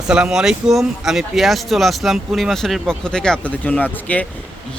আসসালামু আলাইকুম, আমি পিয়াস, চলে আসলাম পূর্ণিমা শাড়ির পক্ষ থেকে আপনাদের জন্য আজকে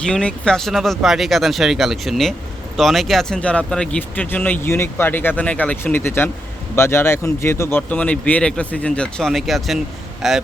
ইউনিক ফ্যাশনেবল পার্টি কাতান শাড়ি কালেকশন নিয়ে। তো অনেকে আছেন যারা আপনারা গিফটের জন্য ইউনিক পার্টি কাতানের কালেকশন নিতে চান, বা যারা এখন যেহেতু বর্তমানে বিয়ের একটা সিজন যাচ্ছে, অনেকে আছেন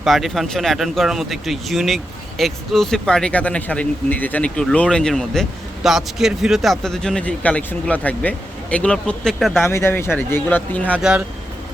পার্টি ফাংশনে অ্যাটেন্ড করার মতো একটু ইউনিক এক্সক্লুসিভ পার্টি কাতানের শাড়ি নিতে চান, একটু লো রেঞ্জের মধ্যে। তো আজকের ভিডিওতে আপনাদের জন্য যে কালেকশনগুলো থাকবে, এগুলোর প্রত্যেকটা দামি দামি শাড়ি, যেগুলো তিন হাজার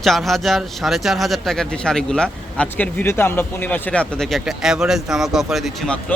চার হাজার সাড়ে চার হাজার টাকার যে শাড়িগুলা, আজকের ভিডিওতে আমরা পূর্ণিমা শাড়ি আপনাদেরকে একটা অ্যাভারেজ ধামাকা অফারে দিচ্ছি মাত্র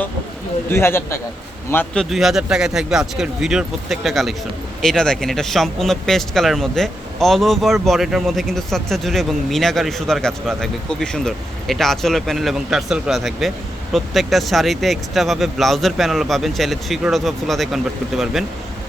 দুই হাজার টাকায়। মাত্র দুই হাজার টাকায় থাকবে আজকের ভিডিওর প্রত্যেকটা কালেকশন এটা দেখেন, এটা সম্পূর্ণ পেস্ট কালারের মধ্যে অল ওভার বডিটার মধ্যে কিন্তু সাচ্চা জুড়ে এবং মিনাকারি সুতার কাজ করা থাকবে, খুবই সুন্দর। এটা আঁচলের প্যানেল এবং টার্সেল করা থাকবে। প্রত্যেকটা শাড়িতে এক্সট্রাভাবে ব্লাউজের প্যানেলও পাবেন, চাইলে থ্রি ক্রোড অথবা ফুলাতে কনভার্ট করতে পারবেন।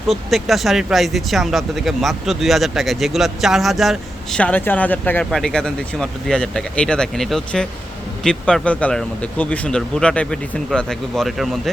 প্রত্যেকটা শাড়ির প্রাইস দিচ্ছি আমরা আপনাদেরকে মাত্র দুই হাজার টাকায়, যেগুলো চার হাজার সাড়ে চার হাজার টাকার পার্টি কাতান দিচ্ছি মাত্র দুই হাজার টাকা। এটা দেখেন, এটা হচ্ছে ডিপ পার্পল কালারের মধ্যে, খুবই সুন্দর। ভুটা টাইপের ডিজাইন করা থাকবে বডিটার মধ্যে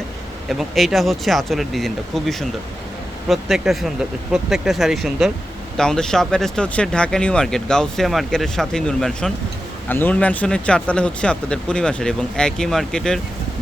এবং এইটা হচ্ছে আঁচলের ডিজাইনটা খুবই সুন্দর। প্রত্যেকটা সুন্দর, প্রত্যেকটা শাড়ি সুন্দর। তো আমাদের শপ অ্যাড্রেসটা হচ্ছে ঢাকা নিউ মার্কেট, গাউসিয়া মার্কেটের সাথেই নূর ম্যানশন। আর নূর ম্যানশনের চারতলা হচ্ছে আপনাদের পূর্ণিমাসের এবং একই মার্কেটের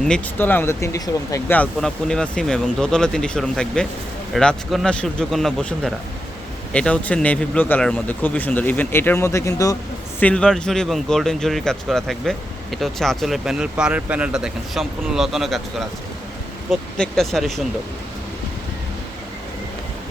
নিচতলা আমাদের তিনটি শোরুম থাকবে, আলপনা পূর্ণিমা সিম এবং দোতলা তিনটি শোরুম থাকবে। রাজকন্যা, সূর্যকন্যা, বসুন্ধরা। এটা হচ্ছে নেভি ব্লু কালারের মধ্যে, খুবই সুন্দর। ইভেন এটার মধ্যে কিন্তু সিলভার জরি এবং গোল্ডেন জরির কাজ করা থাকবে। এটা হচ্ছে আঁচলের প্যানেল পাড়ের প্যানেলটা দেখেন, সম্পূর্ণ লতানো কাজ করা আছে। প্রত্যেকটা শাড়ি সুন্দর।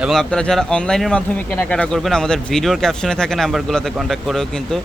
এবং আপনারা যারা অনলাইনের মাধ্যমে কেনাকাটা করবেন, আমাদের ভিডিওর ক্যাপশনে থাকা নাম্বারগুলোতে কন্ট্যাক্ট করেও কিন্তু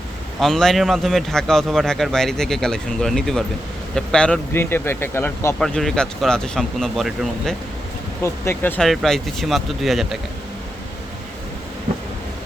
অনলাইনের মাধ্যমে ঢাকা অথবা ঢাকার বাইরে থেকে কালেকশনগুলো নিতে পারবেন। এটা প্যারট গ্রিন টাইপের একটা কালার কপার জরির কাজ করা আছে সম্পূর্ণ বডিটার মধ্যে। প্রত্যেকটা শাড়ির প্রাইস দিচ্ছি মাত্র দুই হাজার টাকায়।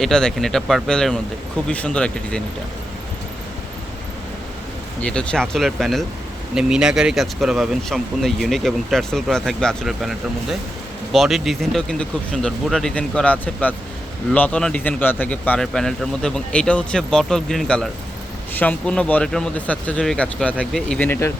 এটা দেখেন, এটা পার্পেলের মধ্যে। খুবই সুন্দর একটা ডিজাইন এটা। যেটা হচ্ছে আঁচলের প্যানেল মানে মিনাকারি কাজ করা পাবেন, সম্পূর্ণ ইউনিক এবং টার্সেল করা থাকবে আঁচলের প্যানেলটার মধ্যে। বডির ডিজাইনটাও কিন্তু খুব সুন্দর। বুটা ডিজাইন করা আছে প্লাস লতানো ডিজাইন করা থাকে পাড়ের প্যানেলটার মধ্যে এবং এটা হচ্ছে বটল গ্রিন কালার সম্পূর্ণ বডিটার মধ্যে সাচ্চা জরির কাজ করা থাকবে। ইভেন এটার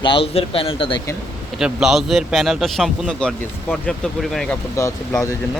ব্লাউজের প্যানেলটা দেখেন। এটার ব্লাউজের প্যানেলটা সম্পূর্ণ গর্জিয়াস পর্যাপ্ত পরিমাণে কাপড় দেওয়া আছে ব্লাউজের জন্য।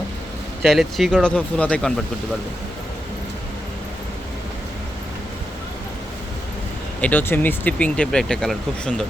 চাইলে থ্রি কোড অথবা ফুল হাতে কনভার্ট করতে পারবে। এটা হচ্ছে মিষ্টি পিঙ্ক টাইপের একটা কালার খুব সুন্দর।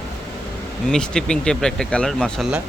মিষ্টি পিঙ্ক টাইপের একটা কালার মাসাল্লাহ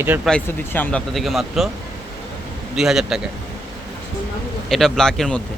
এটার প্রাইসও দিচ্ছি আমরা আপনাদেরকে মাত্র দুই হাজার টাকায়। এটা ব্ল্যাকের মধ্যে।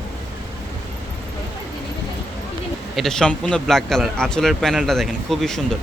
এটা সম্পূর্ণ ব্ল্যাক কালার আঁচলের প্যানেলটা দেখেন, খুবই সুন্দর।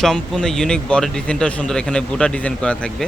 সম্পূর্ণ ইউনিক বডি ডিজাইনটাও সুন্দর। এখানে বুটা ডিজাইন করা থাকবে।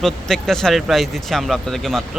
প্রত্যেকটা শাড়ির প্রাইস দিচ্ছি আমরা আপনাদেরকে মাত্র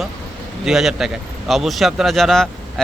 দুই হাজার টাকায়। অবশ্যই আপনারা যারা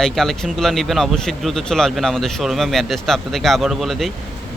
এই কালেকশনগুলো নেবেন, অবশ্যই দ্রুত চলে আসবেন আমাদের শোরুমে আমি অ্যাড্রেসটা আপনাদেরকে আবারও বলে দিই।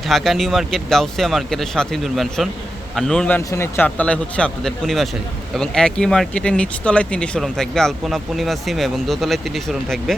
ঢাকা নিউ মার্কেট, গাউসিয়া মার্কেটের সাথে নূর ম্যানশন আর নূর ম্যানশনের চারতলায় হচ্ছে আপনাদের পূর্ণিমা শাড়ি। এবং একই মার্কেটের নিচতলায় তিনটি শোরুম থাকবে। আলপনা, পূর্ণিমা, সিম এবং দোতলায় তিনটি শোরুম থাকবে।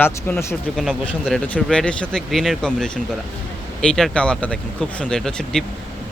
রাজকন্যা, সূর্যকন্যা, বসুন্ধরা। এটা হচ্ছে রেডের সাথে গ্রিনের কম্বিনেশন করা। এইটার কালারটা দেখেন, খুব সুন্দর। এটা হচ্ছে ডিপ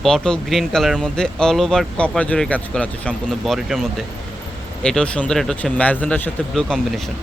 বটল গ্রিন কালারের মধ্যে অল ওভার কপার জোরে কাজ করা আছে সম্পূর্ণ বডিটার মধ্যে। এটাও সুন্দর, এটা হচ্ছে ম্যাজেন্ডার সাথে ব্লু কম্বিনেশন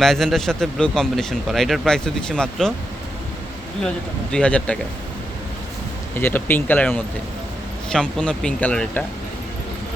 ম্যাজেন্ডার সাথে ব্লু কম্বিনেশন করা। এটার প্রাইসও দিচ্ছি মাত্র দুই হাজার টাকা। এই যে এটা পিঙ্ক কালারের মধ্যে। সম্পূর্ণ পিঙ্ক কালার এটা।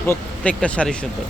প্রত্যেকটা শাড়ি সুন্দর।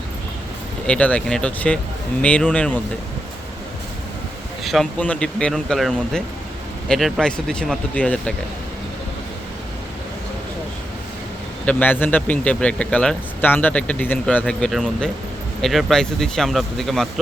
এটা দেখেন, এটা হচ্ছে মেরুনের মধ্যে। সম্পূর্ণ ডিপ মেরুন কালারের মধ্যে। এটার প্রাইসও দিচ্ছি মাত্র দুই হাজার টাকায়। এটা ম্যাজেন্ডা পিঙ্ক টাইপের একটা কালার স্ট্যান্ডার্ড একটা ডিজাইন করা থাকবে এটার মধ্যে। এটার প্রাইসও দিচ্ছি আমরা আপনাদেরকে মাত্র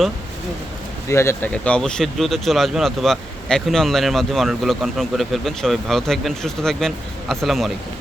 দুই হাজার টাকায়। তো অবশ্যই দ্রুত চলে আসবেন অথবা এখনই অনলাইনের মাধ্যমে অর্ডারগুলো কনফার্ম করে ফেলবেন। সবাই ভালো থাকবেন, সুস্থ থাকবেন। আসসালামু আলাইকুম।